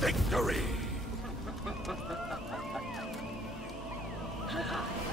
Victory!